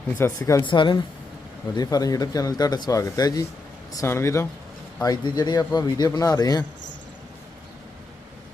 ਸਤਿ ਸ਼੍ਰੀ ਅਕਾਲ ਸਾਰਿਆਂ ਨੂੰ। ਵਧੀਆ ਫਾਰਮ YouTube ਚੈਨਲ ਤੁਹਾਡਾ ਸਵਾਗਤ ਹੈ ਜੀ। ਕਿਸਾਨ ਵੀਰੋ ਅੱਜ ਦੀ ਜਿਹੜੀ ਆਪਾਂ ਵੀਡੀਓ ਬਣਾ ਰਹੇ ਹਾਂ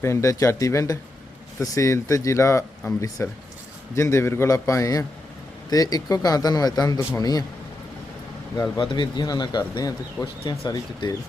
ਪਿੰਡ ਚਾਟੀਵਿੰਡ ਤਹਿਸੀਲ ਤੇ ਜ਼ਿਲ੍ਹਾ ਅੰਮ੍ਰਿਤਸਰ। ਜਿੰਦੇ ਵੀਰ ਕੋਲ ਆਪਾਂ ਆਏ ਹਾਂ ਤੇ ਇੱਕੋ ਕਾਂ ਤੁਹਾਨੂੰ ਅੱਜ ਤੁਹਾਨੂੰ ਦਿਖਾਉਣੀ ਆ। ਗੱਲਬਾਤ ਵੀਰ ਜੀ ਨਾਲ ਕਰਦੇ ਹਾਂ ਤੇ ਪੁੱਛਦੇ ਹਾਂ ਸਾਰੀ ਡਿਟੇਲ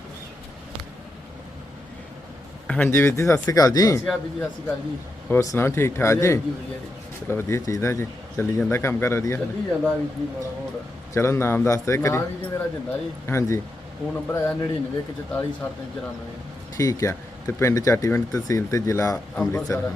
ਹਾਂਜੀ ਵੀਰ ਜੀ ਸਤਿ ਸ਼੍ਰੀ ਅਕਾਲ ਜੀ। ਸਤਿ ਸ਼੍ਰੀ ਅਕਾਲ ਬੀਬੀ ਸਤਿ ਸ਼੍ਰੀ ਅਕਾਲ ਜੀ। ਹੋਰ ਸੁਣਾਓ ਠੀਕ ਠਾਕ ਜੀ। ਚਲੋ ਵਧੀਆ ਚਾਹੀਦਾ ਜੀ। ਚੱਲੀ ਜਾਂਦਾ ਕੰਮ ਕਰ ਵਧੀਆ। ਚੱਲੀ ਜਾਂਦਾ ਵੀ ਜੀ ਮਾੜਾ ਮੋੜ। ਚਲੋ ਨਾਮ ਦੱਸ ਦਿਓ ਇੱਕ ਨਾਮ ਵੀ ਜੀ ਮੇਰਾ ਜਿੰਦਾ ਜੀ। ਹਾਂਜੀ। ਫੋਨ ਨੰਬਰ ਹੈਗਾ 9944 ਠੀਕ ਹੈ ਤੇ ਪਿੰਡ ਚਾਟੀਵਿੰਡ ਤਹਿਸੀਲ ਤੇ ਜ਼ਿਲ੍ਹਾ ਅੰਮ੍ਰਿਤਸਰ।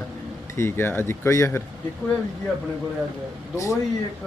ਠੀਕ ਹੈ ਅੱਜ ਇੱਕੋ ਹੀ ਆ ਫਿਰ? ਇੱਕੋ ਹੀ ਆ ਵੀ ਜੀ ਆਪਣੇ ਕੋਲ ਅੱਜ। ਦੋ ਹੀ ਇੱਕ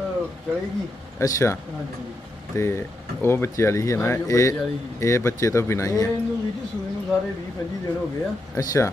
ਚਲੇਗੀ। ਅੱਛਾ। ਹਾਂਜੀ। ਤੇ ਉਹ ਬੱਚੇ ਵਾਲੀ ਹੀ ਹੈ ਨਾ ਇਹ। ਇਹ ਬੱਚੇ ਤੋਂ ਬਿਨਾਂ ਹੀ ਹੈ ਇਹਨੂੰ ਵੀ ਜੀ ਸੂਈ ਨੂੰ ਸਾਰੇ 20 25 ਦਿਨ ਹੋ ਗਏ ਆ। ਅੱਛਾ।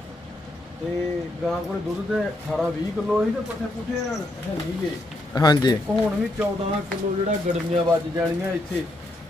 ਤੇ ਗਾਂ ਕੋਲੇ ਦੁੱਧ ਤੇ 18 20 ਕਿਲੋ ਸੀ ਤੇ ਪੱਠੇ ਪੁੱਠੇ ਹੈ ਨਹੀਂ ਗਏ। ਹਾਂਜੀ। ਹੁਣ ਵੀ 14 ਕਿਲੋ ਜਿਹੜਾ ਗੜਮੀਆਂ ਵੱਜ ਜਾਣੀਆਂ ਇੱਥੇ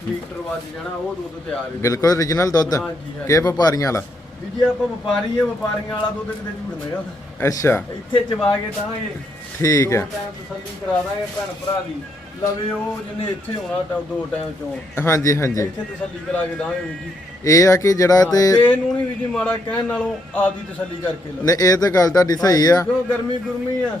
ਲੀਟਰ ਵੱਜ ਜਾਣਾ ਉਹ ਦੁੱਧ ਤਿਆਰ ਹੈ। ਬਿਲਕੁਲ origignal ਦੁੱਧ। ਹਾਂਜੀ, ਹਾਂਜੀ। ਕਿ ਵਪਾਰੀਆਂ ਵਾਲਾ? ਵੀ ਜੀ ਆਪਾਂ ਵਪਾਰੀ ਆ ਵਪਾਰੀਆਂ ਵਾਲਾ ਦੁੱਧ ਕਿਤੇ ਝੂਠ ਨਹੀਂਗਾ ਅੱਛਾ। ਇੱਥੇ ਚਵਾ ਕੇ ਦਾਂਗੇ ਠੀਕ ਹੈ। ਟਾਈਮ ਤਸੱਲੀ ਕਰਾ ਦਾਂਗੇ ਭੈਣ ਭਰਾ ਦੀ। ਲਵੇ ਉਹ ਜਿਹਨੇ ਇੱਥੇ ਤਾਂ ਦੋ ਟਾਈਮ ਚੋਂ। ਹਾਂਜੀ ਹਾਂਜੀ। ਇੱਥੇ ਤਸੱਲੀ ਕਰਾ ਕੇ ਦਾਂਗੇ ਵੀ ਜੀ। ਇਹ ਆ ਕਿ ਜਿਹੜਾ ਤੇ ਤੇ ਇਹਨੂੰ ਨਹੀਂ ਵੀ ਜੀ ਮਾੜਾ ਕਹਿਣ ਨਾਲੋਂ ਆਪਦੀ ਤਸੱਲੀ ਕਰਕੇ ਲਓ। ਨੇ ਇਹ ਤਾਂ ਗੱਲ ਤੁਹਾਡੀ ਸਹੀ ਆ। ਜੋ ਗਰਮੀ ਗੁਰਮੀ ਆ?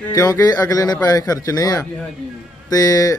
ਤੇ- ਕਿਉਂਕਿ ਅਗਲੇ ਨੇ ਪੈਸੇ ਖਰਚਣੇ ਆ। ਹਾਂਜੀ ਹਾਂਜੀ। ਤੇ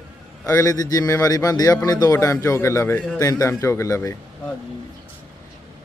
ਅਗਲੇ ਦੀ ਜ਼ਿੰਮੇਵਾਰੀ ਬਣਦੀ ਆ ਆਪਣੀ ਦੋ ਟਾਈਮ ਚੋ ਕੇ ਲਵੇ ਤਿੰਨ ਟਾਈਮ ਚੋ ਕੇ ਲਵੇ। ਹਾਂਜੀ।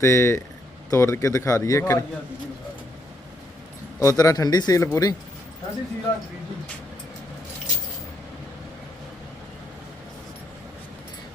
ਤੇ ਤੋੜ ਕੇ ਦਿਖਾ ਦਈਏ ਇੱਕ ਹਾਂਜੀ ਹਾਂਜੀ ਜੀ। ਉਹ ਤਰ੍ਹਾਂ ਠੰਡੀ ਸੀਲ ਪੂਰੀ? ਠੰਡੀ ਸੀਰਾ ਵੀ ਜੀ।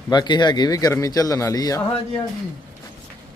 ਬਾਕੀ ਹੈਗੀ ਵੀ ਗਰਮੀ ਝੱਲਣ ਵਾਲੀ ਆ। ਹਾਂਜੀ ਹਾਂਜੀ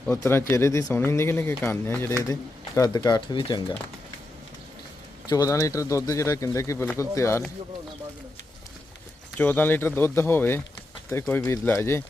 ਉਸ ਤਰ੍ਹਾਂ ਚਿਹਰੇ ਦੀ ਸੋਹਣੀ ਨਿੱਕੇ ਨਿੱਕੇ ਕੰਨ ਆ ਜਿਹੜੇ ਇਹਦੇ। ਕੱਦ ਕਾਠ ਵੀ ਚੰਗਾ। 14 ਲੀਟਰ ਦੁੱਧ ਜਿਹੜਾ ਕਹਿੰਦੇ ਕਿ ਬਿਲਕੁਲ ਤਿਆਰ। ਵੀਡੀਓ ਬਣਾਉਣਾ ਬਾਅਦ ਵਿੱਚ 14 ਲੀਟਰ ਦੁੱਧ ਹੋਵੇ ਤੇ ਕੋਈ ਵੀਰ ਲੈ ਜੇ।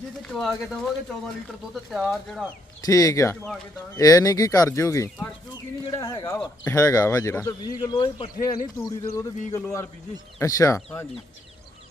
ਜੀ ਤੇ ਚਵਾ ਕੇ ਦਵਾਂਗੇ 14 ਲੀਟਰ ਦੁੱਧ ਤਿਆਰ ਜਿਹੜਾ ਠੀਕ ਆ। ਚਵਾ ਕੇ ਦਾਂਗੇ ਇਹ ਨਹੀਂ ਕਿ ਕਰ ਜੂਗੀ। ਅਰਜੂ ਕੀ ਨਹੀਂ ਜਿਹੜਾ ਹੈਗਾ ਵਾ। ਹੈਗਾ ਵਾ ਜਿਹੜਾ। ਦੁੱਧ 20 ਕਿਲੋ ਇਹ ਪੱਠੇ ਆ ਨਹੀਂ ਤੂੜੀ ਦੇ ਦੁੱਧ 20 ਕਿਲੋ ਆਰਪੀ ਜੀ। ਅੱਛਾ। ਹਾਂਜੀ।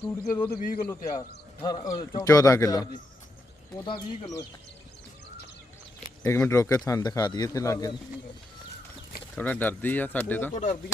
ਤੂੜੀ ਦੇ ਦੁੱਧ 20 ਕਿਲੋ ਤਿਆਰ 14 ਕਿੱਲੋ। ਉਹਦਾ 20 ਕਿਲੋ ਇੱਕ ਮਿੰਟ ਰੋਕ ਕੇ ਤੁਹਾਨੂੰ ਦਿਖਾ ਦਈਏ ਤੇ ਲਾਗੇ ਥੋੜਾ ਡਰਦੀ ਆ ਸਾਡੇ ਤੋਂ।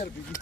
ਜੀ।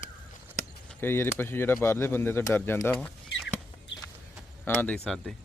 ਕਈ ਵਾਰੀ ਪਸ਼ੂ ਜਿਹੜਾ ਬਾਹਰਲੇ ਬੰਦੇ ਤੋਂ ਡਰ ਜਾਂਦਾ ਵਾ। ਆਹ ਦੇਖ ਸਕਦੇ।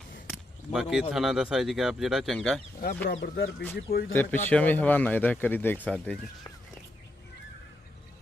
ਬਾਕੀ ਥਣਾ ਦਾ ਸਾਈਜ਼ ਗੈਪ ਜਿਹੜਾ ਚੰਗਾ ਹੈ। ਆ ਬਰਾਬਰ ਦਾ ਆਰਪੀ ਜੀ ਕੋਈ ਤੇ ਪਿੱਛੇ ਵੀ ਹਵਾਨਾ ਇਹਦਾ ਇੱਕ ਵਾਰੀ ਦੇਖ ਸਕਦੇ ਜੀ।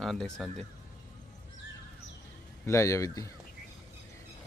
ਆਹ ਦੇਖ ਸਕਦੇ। ਲੈ ਜਾ ਵੀਰ ਜੀ।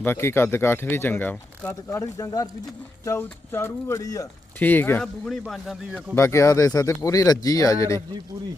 ਬਾਕੀ ਕੱਦ ਕਾਠ ਵੀ ਚੰਗਾ ਵਾ। ਕੱਦ ਕਾੜ ਵੀ ਚੰਗਾ ਆਰਪੀ ਜੀ ਚਾਊ ਚਾਰੂ ਬੜੀ ਆ। ਠੀਕ ਐਂ ਆ ਬੁਗਣੀ ਬਣ ਜਾਂਦੀ ਵੇਖੋ ਬਾਕੀ ਆਹ ਦੇਖ ਸਕਦੇ ਪੂਰੀ ਰੱਜੀ ਆ ਜਿਹੜੀ। ਰੱਜੀ ਪੂਰੀ।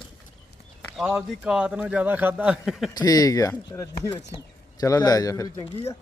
ਆਪਦੀ ਕਾਤ ਨੂੰ ਜ਼ਿਆਦਾ ਖਾਦਾ ਠੀਕ ਆ। ਰੱਜੀ ਵੱਛੀ। ਚਲੋ ਲੈ ਜਾ ਫਿਰ। ਚੰਗੀ ਆ।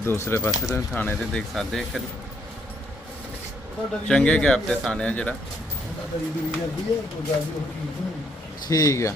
ਦੂਸਰੇ ਪਾਸੇ ਤੋਂ ਥਾਣੇ ਤੇ ਦੇਖ ਸਕਦੇ ਇੱਕ ਚੰਗੇ ਗੈਪ ਤੇ ਥਾਣੇ ਆ ਜਿਹੜਾ। ਠੀਕ ਆ।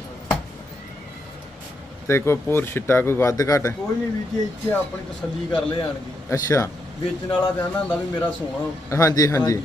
ਤੇ ਕੋਈ ਪੂਰ ਛਿੱਟਾ ਕੋਈ ਵੱਧ ਘਟ? ਕੋਈ ਨਹੀਂ ਵੀ ਜੀ ਇੱਥੇ ਆਪਣੀ ਤਸੱਲੀ ਕਰ ਲਿਆਣਗੇ ਅੱਛਾ। ਵੇਚਣ ਵਾਲਾ ਤੇ ਆਨਾ ਹੁੰਦਾ ਵੀ ਮੇਰਾ ਸੋਨਾ ਹਾਂਜੀ ਹਾਂਜੀ।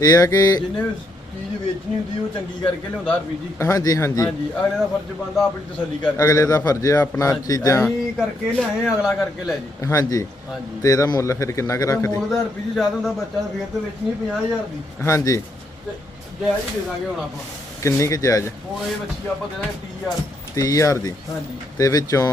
ਇਹ ਆ ਕਿ ਜਿਹਨੇ ਚੀਜ਼ ਵੇਚਣੀ ਹੁੰਦੀ ਉਹ ਚੰਗੀ ਕਰਕੇ ਲਿਆਉਂਦਾ ਰਵੀ ਜੀ। ਹਾਂਜੀ ਹਾਂਜੀ। ਹਾਂਜੀ ਅਗਲੇ ਦਾ ਫਰਜ਼ ਬਣਦਾ ਆਪਣੀ ਤਸੱਲੀ ਕਰਕੇ। ਅਗਲੇ ਦਾ ਫਰਜ਼ ਹੈ ਆਪਣਾ ਚੀਜ਼ਾਂ। ਅਸੀਂ ਕਰਕੇ ਲਿਆਏ ਅਗਲਾ ਕਰਕੇ ਲੈ ਜੀ। ਹਾਂਜੀ। ਹਾਂਜੀ। ਤੇ ਇਹਦਾ ਮੁੱਲ ਫਿਰ ਕਿੰਨਾ ਕੁ ਰੱਖਦੇ? ਮੁੱਲ ਦਾ ਰੁਪਏ ਜੀ ਜ਼ਿਆਦਾ ਹੁੰਦਾ ਬੱਚਾ ਫੇਰ ਤੇ ਵੇਚਣੀ 50000 ਦੀ। ਹਾਂਜੀ। ਤੇ ਜਾਇਜ਼ ਹੀ ਦੇ ਦਾਂਗੇ ਹੁਣ ਆਪਾਂ। ਕਿੰਨੀ ਕੁ ਜਾਇਜ਼? ਹੁਣ ਇਹ ਬੱਚੀ ਆਪਾਂ ਦੇ ਦਾਂਗੇ 30000 30000 ਦੀ? ਹਾਂਜੀ। ਤੇ ਵਿੱਚੋਂ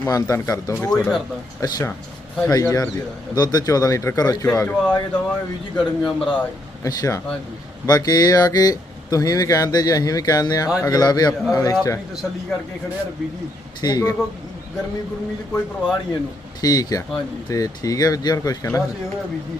ਮਾਨਤਾਨ ਕਰ ਦੋਗੇ ਥੋੜਾ। ਅੱਛਾ ਅਠਾਈ 28000 ਦੀ ਦੁੱਧ 14 ਲੀਟਰ ਘਰੋਂ ਚੁਆ ਗਏ ਚਵਾ ਕੇ ਦਵਾਂਗੇ ਵੀ ਜੀ ਗੜਮੀਆਂ ਮਰਾ ਕੇ ਅੱਛਾ। ਹਾਂਜੀ। ਬਾਕੀ ਇਹ ਆ ਕਿ ਤੁਸੀਂ ਵੀ ਕਹਿੰਦੇ ਜੇ ਅਸੀਂ ਵੀ ਕਹਿੰਦੇ ਆ ਹਾਂਜੀ, ਅਗਲਾ ਵੀ ਹਾਂਜੀ, ਆਪਣਾ ਅਗਲਾ ਵੇਚਾ ਆਪਣੀ ਤਸੱਲੀ ਕਰਕੇ ਖੜਿਆ ਰਬੀ ਜੀ। ਠੀਕ ਹੈ। ਕੋਈ- ਗਰਮੀ ਗੁਰਮੀ ਦੀ ਕੋਈ ਪਰਵਾਹ ਨਹੀਂ ਇਹਨੂੰ। ਠੀਕ ਆ ਹਾਂਜੀ। ਤੇ ਠੀਕ ਹੈ ਵੀਰ ਜੀ ਹੋਰ ਕੁਝ ਕਹਿਣਾ? ਬਸ ਇਹੋ ਹੈ ਜੀ।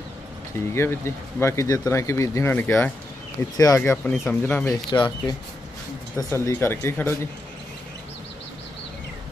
ਠੀਕ ਹੈ ਵੀਰ ਜੀ। ਬਾਕੀ ਜਿਸ ਤਰ੍ਹਾਂ ਕਿ ਵੀਰ ਜੀ ਹੁਣਾਂ ਨੇ ਕਿਹਾ ਹੈ, ਇੱਥੇ ਆ ਕੇ ਆਪਣੀ ਸਮਝਣਾ ਵੇਚ ਚਾ ਕੇ ਤਸੱਲੀ ਕਰਕੇ ਖੜੋ ਜੀ।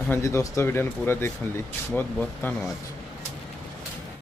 ਹਾਂਜੀ ਦੋਸਤੋ ਵੀਡੀਓ ਨੂੰ ਪੂਰਾ ਦੇਖਣ ਲਈ ਬਹੁਤ ਬਹੁਤ ਧੰਨਵਾਦ ਜੀ।